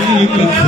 ที่เป็นค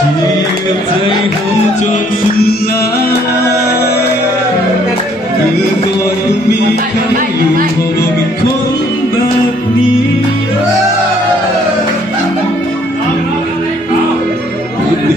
ที่กัใจผมจนสุดลายคือก่อนคุณมีครอยู่พอเป็นคนแบบนี้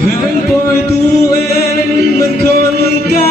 แหงปอยตัวเองมันคนไกล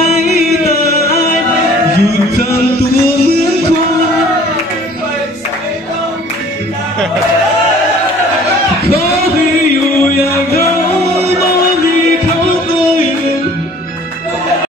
ตายหยุดทำตัวเหมือนคน Back